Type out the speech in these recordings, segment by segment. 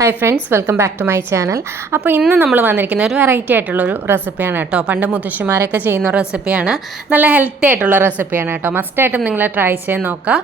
Hi friends welcome back to my channel അപ്പോൾ ഇന്ന് നമ്മൾ വന്നിരിക്കുന്ന ഒരു വെറൈറ്റി ആയിട്ടുള്ളൊരു റെസിപ്പിയാണ് കേട്ടോ. പണ്ട് മുത്തശ്ശിമാരൊക്കെ ചെയ്യുന്ന റെസിപ്പിയാണ് നല്ല ഹെൽത്തി ആയിട്ടുള്ള റെസിപ്പിയാണ് കേട്ടോ. മസ്റ്റായിട്ടും നിങ്ങൾ ട്രൈ ചെയ്ത് നോക്കുക.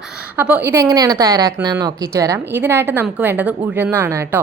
അപ്പോൾ ഇതെങ്ങനെയാണ് തയ്യാറാക്കുന്നതെന്ന് നോക്കിയിട്ട് വരാം. ഇതിനായിട്ട് നമുക്ക് വേണ്ടത് ഉഴുന്നാണ് കേട്ടോ.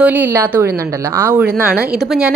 തൊലി ഇല്ലാത്ത ഉഴുന്നുണ്ടല്ലോ. ആ ഉഴുന്നാണ് ഇതിപ്പോൾ ഞാൻ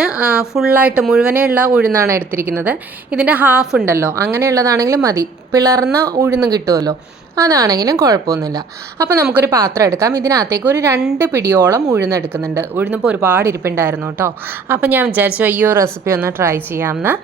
ഫുള്ളായിട്ട് മുഴുവനേ ഉള്ള ഉഴുന്നാണ് എടുത്തിരിക്കുന്നത്. ഇതിന്റെ ഹാഫ് ഉണ്ടല്ലോ. അങ്ങനെയുള്ളതാണെങ്കിലും മതി. പിളർന്ന ഉഴുന്ന് കിട്ടുമല്ലോ. അതാണെങ്കിലും കുഴപ്പമൊന്നുമില്ല. അപ്പോൾ നമുക്കൊരു പാത്രം എടുക്കാം. ഇതിനകത്തേക്ക് ഒരു രണ്ട് പിടിയോളം ഉഴുന്നെടുക്കുന്നുണ്ട് ഉഴുന്നിപ്പോൾ ഒരുപാട് ഇരിപ്പുണ്ടായിരുന്നു കേട്ടോ. അപ്പോൾ ഞാൻ വിചാരിച്ചു അയ്യോ റെസിപ്പി ഒന്ന് ട്രൈ ചെയ്യാമെന്ന്.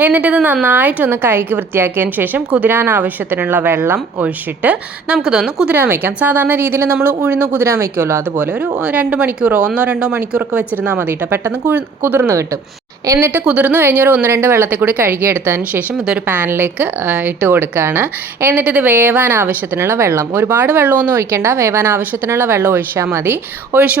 എന്നിട്ടിത് നന്നായിട്ടൊന്ന് കഴുകി വൃത്തിയാക്കിയതിന് ശേഷം കുതിരാൻ ആവശ്യത്തിനുള്ള വെള്ളം ഒഴിച്ചിട്ട് നമുക്കിതൊന്ന് കുതിരാൻ വയ്ക്കാം സാധാരണ രീതിയിൽ നമ്മൾ ഉഴുന്ന് കുതിരാൻ വയ്ക്കുമല്ലോ അതുപോലെ ഒരു രണ്ട് മണിക്കൂറോ ഒന്നോ രണ്ടോ മണിക്കൂറൊക്കെ വെച്ചിരുന്നാൽ മതി കേട്ടോ. പെട്ടെന്ന് കുതിർന്ന് കിട്ടും. എന്നിട്ട് കുതിർന്നു കഴിഞ്ഞൊരു ഒന്ന് രണ്ട് വെള്ളത്തിൽ കൂടി കഴുകിയെടുത്തതിന് ശേഷം ഇതൊരു പാനിലേക്ക് ഇട്ട് കൊടുക്കുകയാണ്. എന്നിട്ട് ഇത് വേവാൻ ആവശ്യത്തിനുള്ള വെള്ളം. ഒരുപാട് വെള്ളമൊന്നും ഒഴിക്കേണ്ട. വേവാൻ ആവശ്യത്തിനുള്ള വെള്ളം ഒഴിച്ചാൽ മതി. ഒഴിച്ചു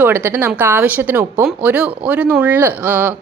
കൊടുത്തിട്ട് നമുക്ക് ആവശ്യത്തിന് ഉപ്പും ഒരു ഒരു നുള്ള്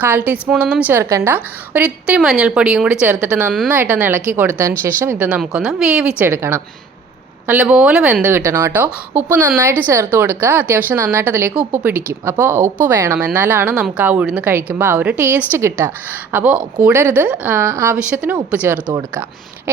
കാൽ ടീസ്പൂണൊന്നും ചേർക്കേണ്ട. ഒരു ഇത്തിരി മഞ്ഞൾപ്പൊടിയും കൂടി ചേർത്തിട്ട് നന്നായിട്ടൊന്ന് ഇളക്കി കൊടുത്തതിന് ശേഷം ഇത് നമുക്കൊന്ന് വേവിച്ചെടുക്കണം. നല്ലപോലെ വെന്ത് കിട്ടണം കേട്ടോ. ഉപ്പ് നന്നായിട്ട് ചേർത്ത് കൊടുക്കുക. അത്യാവശ്യം നന്നായിട്ട് അതിലേക്ക് ഉപ്പ് പിടിക്കും. അപ്പോൾ ഉപ്പ് വേണം. എന്നാലാണ് നമുക്ക് ആ ഉഴുന്ന് കഴിക്കുമ്പോൾ ആ ഒരു ടേസ്റ്റ് കിട്ടുക. അപ്പോൾ കൂടരുത്. ആവശ്യത്തിന് ഉപ്പ് ചേർത്ത് കൊടുക്കുക.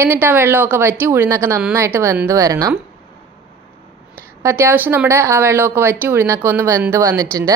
എന്നിട്ട് ആ വെള്ളമൊക്കെ വറ്റി ഉഴുന്നൊക്കെ നന്നായിട്ട് വെന്ത് വരണം. അത്യാവശ്യം നമ്മുടെ ആ വെള്ളമൊക്കെ വറ്റി ഉഴുന്നൊക്കെ ഒന്ന് വെന്ത് വന്നിട്ടുണ്ട്.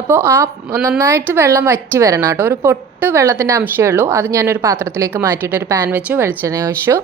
അപ്പോൾ ആ നന്നായിട്ട് വെള്ളം വറ്റി വരണം കേട്ടോ. ഒരു പൊട്ട് വെള്ളത്തിന്റെ അംശമേ ഉള്ളൂ. അത് ഞാനൊരു പാത്രത്തിലേക്ക് മാറ്റിയിട്ട് ഒരു പാൻ വെച്ചു വെളിച്ചെണ്ണ ഒഴിച്ചു.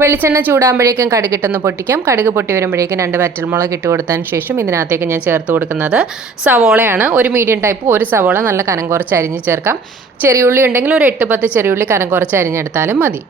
വെളിച്ചെണ്ണ ചൂടാകുമ്പോഴേക്കും കടുകിട്ടൊന്ന് പൊട്ടിക്കാം. കടുക് പൊട്ടി വരുമ്പോഴേക്കും രണ്ട് വറ്റൽമുളക് ഇട്ട് കൊടുത്തതിന് ശേഷം ഇതിനകത്തേക്ക് ഞാൻ ചേർത്ത് കൊടുക്കുന്നത് സവോളയാണ്. ഒരു മീഡിയം ടൈപ്പ് ഒരു സവോള നല്ല കനം കുറച്ച് അരിഞ്ഞ് ചേർക്കാം. ചെറിയുള്ളി ഉണ്ടെങ്കിൽ ഒരു എട്ട് പത്ത് ചെറിയുള്ളി കനം കുറച്ച് അരിഞ്ഞെടുത്താലും മതി.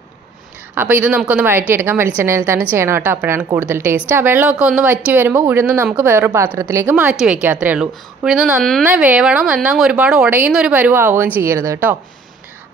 അപ്പോൾ ഇത് നമുക്കൊന്ന് വഴറ്റിയെടുക്കാം വെളിച്ചെണ്ണയിൽ തന്നെ ചെയ്യണം കേട്ടോ. അപ്പോഴാണ് കൂടുതൽ ടേസ്റ്റ് ആ വെള്ളമൊക്കെ ഒന്ന് വറ്റി വരുമ്പോൾ ഉഴുന്ന് നമുക്ക് വേറൊരു പാത്രത്തിലേക്ക് മാറ്റി വയ്ക്കുക അത്രേ ഉള്ളൂ. ഉഴുന്ന് നന്നായി വേവണം എന്നാൽ ഒരുപാട് ഉടയുന്ന ഒരു പരുവാവുകയും ചെയ്യരുത് കേട്ടോ.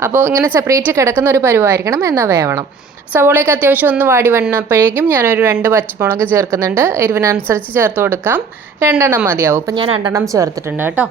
അപ്പോൾ ഇങ്ങനെ സെപ്പറേറ്റ് കിടക്കുന്ന ഒരു പരുവായിരിക്കണം എന്നാൽ വേവണം. സവോളയൊക്കെ അത്യാവശ്യം ഒന്ന് വാടി വന്നപ്പോഴേക്കും ഞാനൊരു രണ്ട് പച്ചമുളക് ചേർക്കുന്നുണ്ട്. എരിവിനനുസരിച്ച് ചേർത്ത് കൊടുക്കാം. രണ്ടെണ്ണം മതിയാവും. ഇപ്പം ഞാൻ രണ്ടെണ്ണം ചേർത്തിട്ടുണ്ട് കേട്ടോ.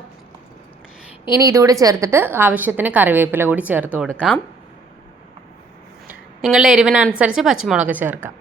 ഇനി ഇതുകൂടി ചേർത്തിട്ട് ആവശ്യത്തിന് കറിവേപ്പില കൂടി ചേർത്ത് കൊടുക്കാം. നിങ്ങളുടെ എരിവിനനുസരിച്ച് പച്ചമുളക് ചേർക്കാം.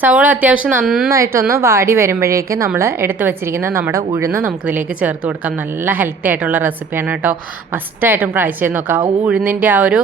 സവോള അത്യാവശ്യം നന്നായിട്ടൊന്ന് വാടി വരുമ്പോഴേക്കും നമ്മൾ എടുത്ത് വെച്ചിരിക്കുന്ന നമ്മുടെ ഉഴുന്ന് നമുക്കിതിലേക്ക് ചേർത്ത് കൊടുക്കാം. നല്ല ഹെൽത്തി ആയിട്ടുള്ള റെസിപ്പിയാണ് കേട്ടോ. മസ്റ്റായിട്ടും ട്രൈ ചെയ്ത് നോക്കാം. ആ ഉഴുന്നിന്റെ ആ ഒരു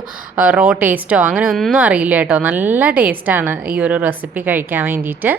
റോ ടേസ്റ്റോ അങ്ങനെ ഒന്നും അറിയില്ല കേട്ടോ. നല്ല ടേസ്റ്റാണ് ഈ ഒരു റെസിപ്പി കഴിക്കാൻ വേണ്ടിയിട്ട്.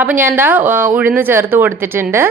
അപ്പോൾ ഞാൻ എന്താ ഉഴുന്ന് ചേർത്ത് കൊടുത്തിട്ടുണ്ട്.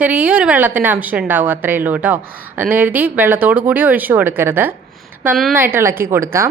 ചെറിയൊരു വെള്ളത്തിന്റെ അംശം ഉണ്ടാവും അത്രയേ ഉള്ളൂ കേട്ടോ. എന്ന് കരുതി വെള്ളത്തോട് കൂടി ഒഴിച്ചു കൊടുക്കരുത്. നന്നായിട്ട് ഇളക്കി കൊടുക്കാം.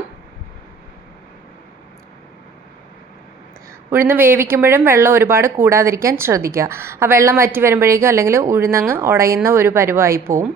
ഉഴുന്ന് വേവിക്കുമ്പോഴും വെള്ളം ഒരുപാട് കൂടാതിരിക്കാൻ ശ്രദ്ധിക്കുക. ആ വെള്ളം വറ്റി വരുമ്പോഴേക്കും അല്ലെങ്കിൽ ഉഴുന്നങ്ങ് ഉടയുന്ന ഒരു പരുവായി പോവും.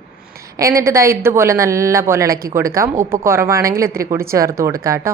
എന്നിട്ട് ഇതാ ഇതുപോലെ നല്ല പോലെ ഇളക്കി കൊടുക്കാം. ഉപ്പ് കുറവാണെങ്കിൽ ഇത്തിരി കൂടി ചേർത്ത് കൊടുക്കാം കേട്ടോ.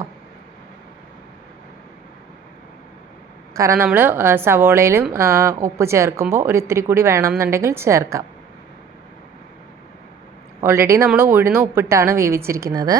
കാരണം നമ്മൾ സവോളയിലും ഉപ്പ് ചേർക്കുമ്പോൾ ഒരു ഇത്തിരി കൂടി വേണമെന്നുണ്ടെങ്കിൽ ചേർക്കാം. ഓൾറെഡി നമ്മൾ ഉഴുന്ന ഉപ്പിട്ടാണ് വേവിച്ചിരിക്കുന്നത്.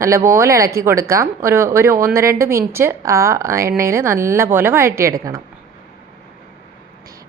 നല്ലപോലെ ഇളക്കി കൊടുക്കാം. ഒരു ഒരു ഒന്ന് രണ്ട് മിനിറ്റ് ആ എണ്ണയിൽ നല്ലപോലെ വഴറ്റിയെടുക്കണം.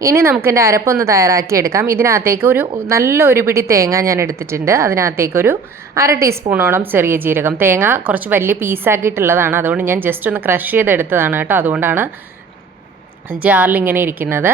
ഇനി നമുക്കിന്റെ അരപ്പൊന്ന് തയ്യാറാക്കി എടുക്കാം ഇതിനകത്തേക്ക് ഒരു നല്ല ഒരു പിടി തേങ്ങ ഞാൻ എടുത്തിട്ടുണ്ട്. അതിനകത്തേക്കൊരു അര ടീസ്പൂണോളം ചെറിയ ജീരകം. തേങ്ങ കുറച്ച് വലിയ പീസാക്കിയിട്ടുള്ളതാണ് അതുകൊണ്ട് ഞാൻ ജസ്റ്റ് ഒന്ന് ക്രഷ് ചെയ്തെടുത്തതാണ് കേട്ടോ. അതുകൊണ്ടാണ് ജാറിൽ ഇങ്ങനെ ഇരിക്കുന്നത്.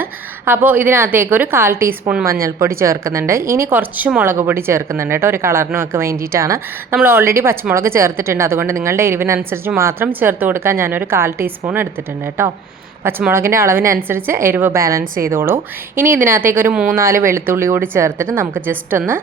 അപ്പോൾ ഇതിനകത്തേക്ക് ഒരു കാൽ ടീസ്പൂൺ മഞ്ഞൾപ്പൊടി ചേർക്കുന്നുണ്ട്. ഇനി കുറച്ച് മുളക് പൊടി ചേർക്കുന്നുണ്ട് കേട്ടോ. ഒരു കളറിനും ഒക്കെ വേണ്ടിയിട്ടാണ്. നമ്മൾ ഓൾറെഡി പച്ചമുളക് ചേർത്തിട്ടുണ്ട്. അതുകൊണ്ട് നിങ്ങളുടെ എരിവിനനുസരിച്ച് മാത്രം ചേർത്ത് കൊടുക്കാൻ ഞാനൊരു കാൽ ടീസ്പൂൺ എടുത്തിട്ടുണ്ട് കേട്ടോ. പച്ചമുളകിന്റെ അളവിനനുസരിച്ച് എരിവ് ബാലൻസ് ചെയ്തോളൂ. ഇനി ഇതിനകത്തേക്ക് ഒരു മൂന്നാൽ വെളുത്തുള്ളി കൂടി ചേർത്തിട്ട് നമുക്ക് ജസ്റ്റ് ഒന്ന്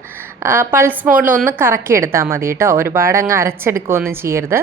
പൾസ് മോഡിൽ ഒന്ന് കറക്കിയെടുത്താൽ മതി കേട്ടോ. ഒരുപാട് അങ്ങ് അരച്ചെടുക്കുകയൊന്നും ചെയ്യരുത്.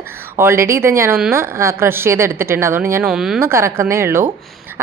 ഓൾറെഡി ഇത് ഞാനൊന്ന് ക്രഷ് ചെയ്തെടുത്തിട്ടുണ്ട്. അതുകൊണ്ട് ഞാൻ ഒന്ന് കറക്കുന്നേ ഉള്ളൂ.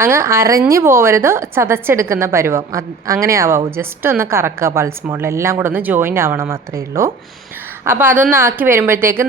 അങ്ങ് അരഞ്ഞു പോവരുത് ചതച്ചെടുക്കുന്ന പരുവം. അങ്ങനെ ആവാവൂ ജസ്റ്റ് ഒന്ന് കറക്കുക പൾസ് മോഡൽ എല്ലാം കൂടെ ഒന്ന് ജോയിന്റ് ആവണം അത്രയേ ഉള്ളൂ. അപ്പോൾ അതൊന്ന് ആക്കി വരുമ്പോഴത്തേക്ക്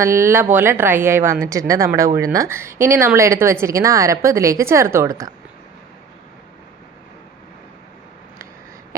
നല്ല പോലെ ഡ്രൈ ആയി വന്നിട്ടുണ്ട് നമ്മുടെ ഉഴുന്ന്. ഇനി നമ്മൾ എടുത്ത് വെച്ചിരിക്കുന്ന അരപ്പ് ഇതിലേക്ക് ചേർത്ത് കൊടുക്കാം.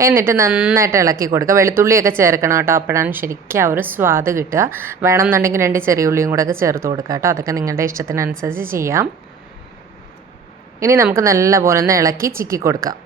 എന്നിട്ട് നന്നായിട്ട് ഇളക്കി കൊടുക്കുക. വെളുത്തുള്ളിയൊക്കെ ചേർക്കണം കേട്ടോ. അപ്പോഴാണ് ശരിക്കും ആ ഒരു സ്വാദ് കിട്ടുക. വേണമെന്നുണ്ടെങ്കിൽ രണ്ട് ചെറിയ ഉള്ളിയും കൂടെ ഒക്കെ ചേർത്ത് കൊടുക്കുക കേട്ടോ. അതൊക്കെ നിങ്ങളുടെ ഇഷ്ടത്തിനനുസരിച്ച് ചെയ്യാം. ഇനി നമുക്ക് നല്ലപോലെ ഒന്ന് ഇളക്കി ചിക്കി കൊടുക്കാം.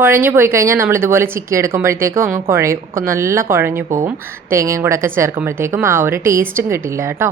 കുഴഞ്ഞു പോയി കഴിഞ്ഞാൽ നമ്മൾ ഇതുപോലെ ചിക്കി എടുക്കുമ്പോഴത്തേക്കും അങ്ങ് കുഴയും. നല്ല കുഴഞ്ഞു പോവും. തേങ്ങയും കൂടെ ഒക്കെ ചേർക്കുമ്പോഴത്തേക്കും ആ ഒരു ടേസ്റ്റും കിട്ടില്ല കേട്ടോ.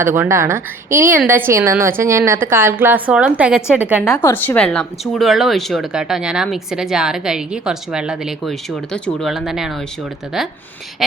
അതുകൊണ്ടാണ്. ഇനി എന്താ ചെയ്യുന്നതെന്ന് വെച്ചാൽ ഞാൻ ഇതിനകത്ത് കാൽ ഗ്ലാസ്സോളം തികച്ചെടുക്കേണ്ട. കുറച്ച് വെള്ളം. ചൂടുവെള്ളം ഒഴിച്ചു കൊടുക്കുക കേട്ടോ. ഞാൻ ആ മിക്സിയുടെ ജാറ് കഴുകി കുറച്ച് വെള്ളം അതിലേക്ക് ഒഴിച്ചു കൊടുത്തു. ചൂടുവെള്ളം തന്നെയാണ് ഒഴിച്ചു കൊടുത്തത്.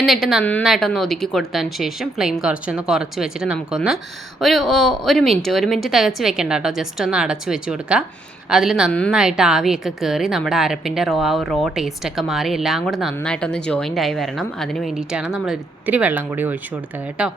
എന്നിട്ട് നന്നായിട്ടൊന്ന് ഒതുക്കി കൊടുത്തതിന് ശേഷം ഫ്ലെയിം കുറച്ചൊന്ന് കുറച്ച് വെച്ചിട്ട് നമുക്കൊന്ന് ഒരു ഒരു മിനിറ്റ് ഒരു മിനിറ്റ് തികച്ച് വെക്കണ്ട കേട്ടോ. ജസ്റ്റ് ഒന്ന് അടച്ച് വെച്ച് കൊടുക്കുക. അതിൽ നന്നായിട്ട് ആവിയൊക്കെ കയറി നമ്മുടെ അരപ്പിന്റെ റോ ആ റോ ടേസ്റ്റൊക്കെ മാറി എല്ലാം കൂടെ നന്നായിട്ടൊന്ന് ജോയിന്റ് ആയി വരണം. അതിന് വേണ്ടിയിട്ടാണ് നമ്മൾ ഒത്തിരി വെള്ളം കൂടി ഒഴിച്ചു കൊടുത്തത് കേട്ടോ.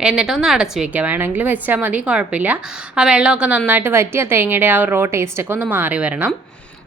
എന്നിട്ടൊന്ന് അടച്ചു വെക്കുക. വേണമെങ്കിൽ വെച്ചാൽ മതി കുഴപ്പമില്ല. ആ വെള്ളമൊക്കെ നന്നായിട്ട് വറ്റി ആ തേങ്ങയുടെ ആ റോ ടേസ്റ്റൊക്കെ ഒന്ന് മാറി വരണം.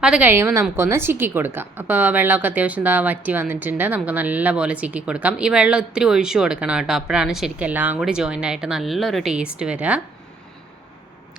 അത് കഴിയുമ്പോൾ നമുക്കൊന്ന് ചിക്കി കൊടുക്കാം. അപ്പോൾ വെള്ളമൊക്കെ അത്യാവശ്യം എന്താ വറ്റി വന്നിട്ടുണ്ട്. നമുക്ക് നല്ലപോലെ ചിക്കി കൊടുക്കാം. ഈ വെള്ളം ഒത്തിരി ഒഴിച്ചു കൊടുക്കണം കേട്ടോ. അപ്പോഴാണ് ശരിക്കും എല്ലാം കൂടി ജോയിന്റ് ആയിട്ട് നല്ലൊരു ടേസ്റ്റ് വരിക.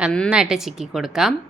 നന്നായിട്ട് ചിക്കി കൊടുക്കാം.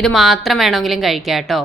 ഇത് മാത്രം വേണമെങ്കിലും കഴിക്കാം കേട്ടോ.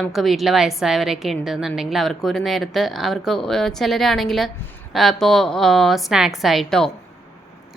നമുക്ക് വീട്ടിലെ വയസ്സായവരൊക്കെ ഉണ്ടെന്നുണ്ടെങ്കിൽ അവർക്ക് ഒരു നേരത്ത് അവർക്ക് ചിലരാണെങ്കിൽ ഇപ്പോൾ സ്നാക്സ് ആയിട്ടോ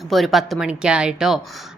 ഇപ്പോൾ ഒരു പത്ത് മണിക്കായിട്ടോ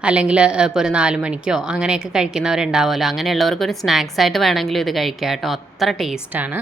അല്ലെങ്കിൽ ഇപ്പോൾ ഒരു നാല് മണിക്കോ അങ്ങനെയൊക്കെ കഴിക്കുന്നവരുണ്ടാവുമല്ലോ. അങ്ങനെയുള്ളവർക്ക് ഒരു സ്നാക്സ് ആയിട്ട് വേണമെങ്കിലും ഇത് കഴിക്കാം കേട്ടോ. അത്ര ടേസ്റ്റാണ്.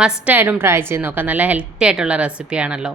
മസ്റ്റായിട്ടും ട്രൈ ചെയ്ത് നോക്കാം. നല്ല ഹെൽത്തി ആയിട്ടുള്ള റെസിപ്പിയാണല്ലോ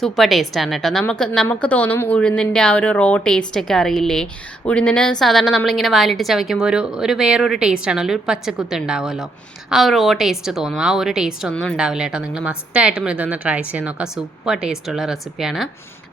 സൂപ്പർ ടേസ്റ്റാണ് കേട്ടോ. നമുക്ക് നമുക്ക് തോന്നും ഉഴുന്നിന്റെ ആ ഒരു റോ ടേസ്റ്റൊക്കെ അറിയില്ലേ? ഉഴുന്നിന് സാധാരണ നമ്മളിങ്ങനെ വാലിട്ട് ചവയ്ക്കുമ്പോൾ ഒരു ഒരു വേറൊരു ടേസ്റ്റാണല്ലോ ഒരു പച്ചക്കുത്ത് ഉണ്ടാവുമല്ലോ. ആ ഒരു റോ ടേസ്റ്റ് തോന്നും. ആ ഒരു ടേസ്റ്റ് ഒന്നും ഉണ്ടാവില്ല കേട്ടോ. നിങ്ങൾ മസ്റ്റായിട്ടും ഇതൊന്ന് ട്രൈ ചെയ്ത് നോക്കാം സൂപ്പർ ടേസ്റ്റുള്ള റെസിപ്പിയാണ്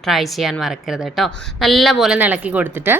ട്രൈ ചെയ്യാൻ മറക്കരുത് കേട്ടോ. നല്ലപോലെ ഇളക്കി കൊടുത്തിട്ട്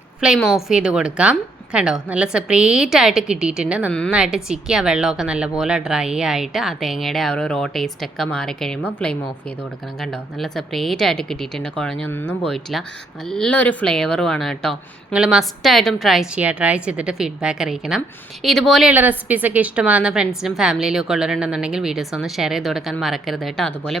ഫ്ലെയിം ഓഫ് ചെയ്ത് കൊടുക്കാം. കണ്ടോ? നല്ല സെപ്പറേറ്റ് ആയിട്ട് കിട്ടിയിട്ടുണ്ട്. നന്നായിട്ട് ചിക്കി ആ വെള്ളമൊക്കെ നല്ലപോലെ ഡ്രൈ ആയിട്ട് ആ തേങ്ങയുടെ ആ ഒരു റോ ടേസ്റ്റൊക്കെ മാറിക്കഴിയുമ്പോൾ ഫ്ലെയിം ഓഫ് ചെയ്ത് കൊടുക്കണം കണ്ടോ? നല്ല സെപ്പറേറ്റ് ആയിട്ട് കിട്ടിയിട്ടുണ്ട്. കുഴഞ്ഞൊന്നും പോയിട്ടില്ല. നല്ലൊരു ഫ്ലേവറുമാണ് കേട്ടോ. നിങ്ങൾ മസ്റ്റായിട്ടും ട്രൈ ചെയ്യുക ട്രൈ ചെയ്തിട്ട് ഫീഡ്ബാക്ക് അറിയിക്കണം. ഇതുപോലെയുള്ള റെസിപ്പീസൊക്കെ ഇഷ്ടമാകുന്ന ഫ്രണ്ട്സിനും ഫാമിലിയിലും ഒക്കെ ഉള്ളവരുണ്ടെന്നുണ്ടെങ്കിൽ വീഡിയോസ് ഒന്ന് ഷെയർ ചെയ്ത് കൊടുക്കാൻ മറക്കരുത് കേട്ടോ. അതുപോലെ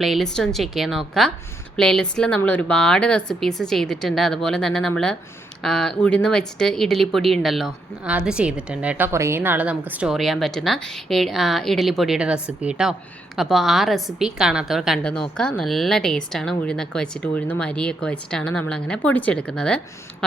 പ്ലേലിസ്റ്റ് ഒന്ന് ചെക്ക് ചെയ്ത് നോക്കുക. പ്ലേലിസ്റ്റിൽ നമ്മൾ ഒരുപാട് റെസിപ്പീസ് ചെയ്തിട്ടുണ്ട്. അതുപോലെ തന്നെ നമ്മൾ ഉഴുന്ന് വെച്ചിട്ട് ഇഡ്ഡലിപ്പൊടി ഉണ്ടല്ലോ. അത് ചെയ്തിട്ടുണ്ട് കേട്ടോ. കുറേ നാൾ നമുക്ക് സ്റ്റോർ ചെയ്യാൻ പറ്റുന്ന ഇഡ്ഡലിപ്പൊടിയുടെ റെസിപ്പി കേട്ടോ അപ്പോൾ ആ റെസിപ്പി കാണാത്തവർ കണ്ടു നോക്കുക. നല്ല ടേസ്റ്റാണ് ഉഴുന്നൊക്കെ വെച്ചിട്ട് ഉഴുന്ന് അരിയൊക്കെ വെച്ചിട്ടാണ് നമ്മളങ്ങനെ പൊടിച്ചെടുക്കുന്നത്.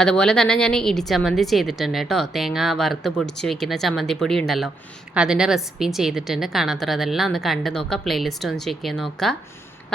അതുപോലെ തന്നെ ഞാൻ ഇടിച്ചമ്മന്തി ചെയ്തിട്ടുണ്ട് കേട്ടോ. തേങ്ങ വറുത്ത് പൊടിച്ച് വെക്കുന്ന ചമ്മന്തിപ്പൊടി ഉണ്ടല്ലോ. അതിന്റെ റെസിപ്പിയും ചെയ്തിട്ടുണ്ട്. കാണാത്തവർ അതെല്ലാം ഒന്ന് കണ്ടു നോക്കുക. പ്ലേലിസ്റ്റ് ഒന്ന് ചെക്ക് ചെയ്ത് നോക്കുക.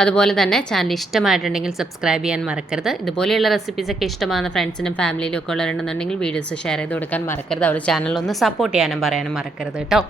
അതുപോലെ തന്നെ ചാനൽ ഇഷ്ടമായിട്ടുണ്ടെങ്കിൽ സബ്സ്ക്രൈബ് ചെയ്യാൻ മറക്കരുത്. ഇതുപോലെയുള്ള റെസിപ്പീസൊക്കെ ഇഷ്ടമാകുന്ന ഫ്രണ്ട്സിനും ഫാമിലിയിലും ഒക്കെ ഉള്ളവരുണ്ടെന്നുണ്ടെങ്കിൽ വീഡിയോസ് ഷെയർ ചെയ്ത് കൊടുക്കാൻ മറക്കരുത്. അവർ ചാനലൊന്ന് സപ്പോർട്ട് ചെയ്യാനും പറയാനും മറക്കരുത് കേട്ടോ.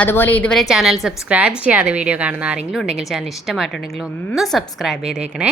അതുപോലെ ഇതുവരെ ചാനൽ സബ്സ്ക്രൈബ് ചെയ്യാതെ വീഡിയോ കാണുന്ന ആരെങ്കിലും ഉണ്ടെങ്കിൽ ചാനൽ ഇഷ്ടമായിട്ടുണ്ടെങ്കിൽ ഒന്ന് സബ്സ്ക്രൈബ് ചെയ്തേക്കണേ.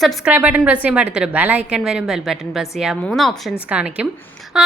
സബ്സ്ക്രൈബ് ബട്ടൺ പ്രസ് ചെയ്യുമ്പോൾ അടുത്തൊരു ബെൽ ഐക്കൺ വരും. ബെൽ ബട്ടൺ പ്രസ് ചെയ്യുക. മൂന്ന് ഓപ്ഷൻസ് കാണിക്കും.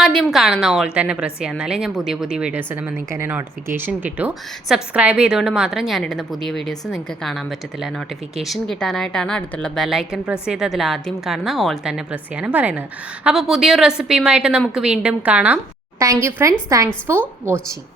ആദ്യം കാണുന്ന ഓൾ തന്നെ പ്രസ് ചെയ്യുക. എന്നാലേ ഞാൻ പുതിയ പുതിയ വീഡിയോസ് ഇടുമ്പോൾ നിങ്ങൾക്ക് അതിന്റെ നോട്ടിഫിക്കേഷൻ കിട്ടൂ. സബ്സ്ക്രൈബ് ചെയ്തുകൊണ്ട് മാത്രം ഞാനിടുന്ന പുതിയ വീഡിയോസ് നിങ്ങൾക്ക് കാണാൻ പറ്റത്തില്ല. നോട്ടിഫിക്കേഷൻ കിട്ടാനായിട്ടാണ് അടുത്തുള്ള ബെൽ ഐക്കൺ പ്രസ് ചെയ്ത് അതിൽ ആദ്യം കാണുന്ന ഓൾ തന്നെ പ്രസ് ചെയ്യാനും പറയുന്നത്. അപ്പോൾ പുതിയൊരു റെസിപ്പിയുമായിട്ട് നമുക്ക് വീണ്ടും കാണാം. Thank you friends thanks for watching